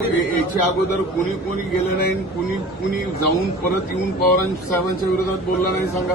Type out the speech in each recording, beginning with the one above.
याच्या अगोदर कुणी कोणी गेलं नाही कुणी कुणी जाऊन परत येऊन पवार साहेबांच्या विरोधात बोलला नाही सांगा.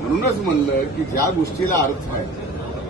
म्हणूनच म्हणलं की ज्या गोष्टीला अर्थ आहे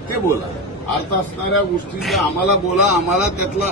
ते बोला. अर्थ असणाऱ्या गोष्टीचा आम्हाला बोला आम्हाला त्यातला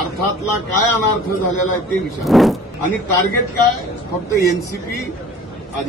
अर्थातला काय अनर्थ झालेला आहे ते विचार. आणि टार्गेट काय? फक्त एनसीपी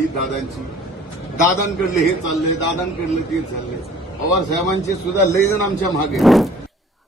दादांची. दादांकडले हे चालले दादांकडलं ते चालले पवार साहेबांचे सुद्धा लय जण आमच्या मागे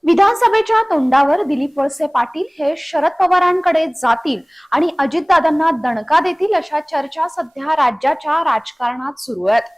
विधानसभेच्या तोंडावर दिलीप वळसे पाटील हे शरद पवारांकडे जातील आणि अजितदादांना दणका देतील अशा चर्चा सध्या राज्याच्या राजकारणात सुरू आहेत.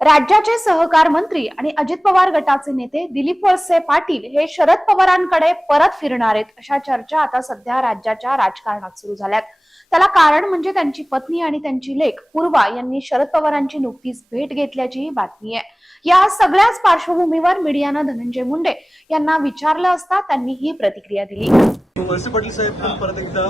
राज्याचे सहकार मंत्री आणि अजित पवार गटाचे नेते दिलीप वळसे पाटील हे शरद पवारांकडे परत फिरणार आहेत अशा चर्चा आता सध्या राज्याच्या राजकारणात सुरू झाल्यात. त्याला कारण म्हणजे त्यांची पत्नी आणि त्यांची लेख. पूर्वा यांनी शरद पवारांची नुकतीच भेट घेतल्याची बातमी आहे. या सगळ्याच पार्श्वभूमीवर मीडियानं धनंजय मुंडे यांना विचारलं असता त्यांनी ही प्रतिक्रिया दिली. वळसे पाटील साहेब पण परत एकदा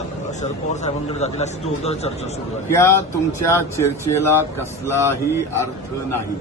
शरद पवार साहेबांकडे जातील अशी जोरदार चर्चा सुरू आहे. त्या तुमच्या चर्चेला कसलाही अर्थ नाही.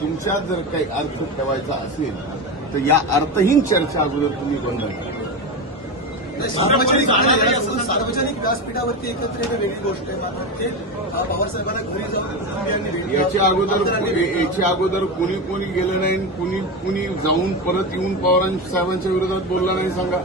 तुमच्या जर काही अर्थ ठेवायचा असेल तर या अर्थहीन चर्चा अगोदर तुम्ही बंद करा. व्यासपीठावरती एकत्र येणं वेगळी गोष्ट आहे. मात्र ते पवारसाहेबांना घरी जाऊन कुटुंबियांनी याच्या अगोदर. याच्या अगोदर कुणी कुणी गेलं नाही कुणी कुणी जाऊन परत येऊन पवार साहेबांच्या विरोधात बोलला नाही सांगा.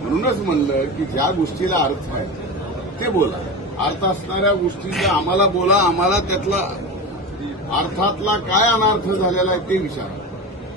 म्हणूनच म्हणलं की ज्या गोष्टीला अर्थ आहे ते बोला. अर्थ असणाऱ्या गोष्टीचा आम्हाला बोला आम्हाला त्यातला अर्थातला काय अनर्थ झालेला आहे ते विचारा.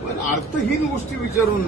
पण अर्थहीन गोष्टी विचारून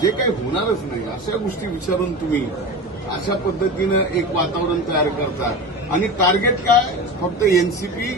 जे काही होणारच नाही अशा गोष्टी विचारून तुम्ही अशा पद्धतीनं एक वातावरण तयार करता आणि टार्गेट काय? फक्त एनसीपी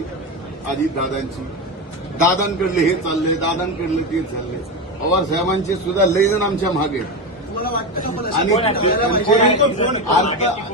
दादांची. दादांकडले हे चालले दादांकडलं ते चालले पवार साहेबांचे सुद्धा लय जण आमच्या मागे आणि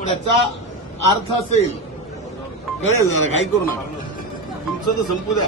त्याचा अर्थ असेल कळेल जरा काही करू नका. तुमचं तर संपू द्या.